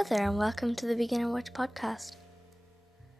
Hello there, and welcome to the Beginner Witch podcast.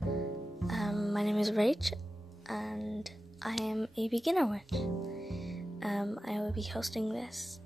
Um, my name is Rach, and I am a beginner witch. Um, I will be hosting this,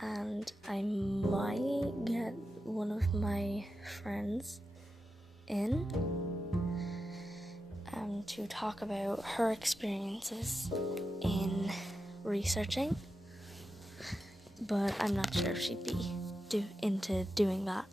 and I might get one of my friends in um, to talk about her experiences in researching, but I'm not sure if she'd be do- into doing that.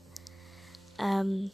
Um,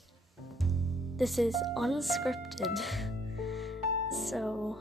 this is unscripted. So,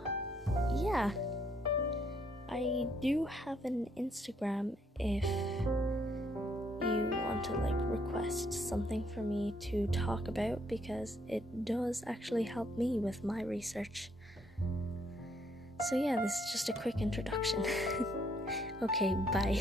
yeah. I do have an Instagram if you want to like request something for me to talk about because it does actually help me with my research. So, yeah, this is just a quick introduction. okay, bye.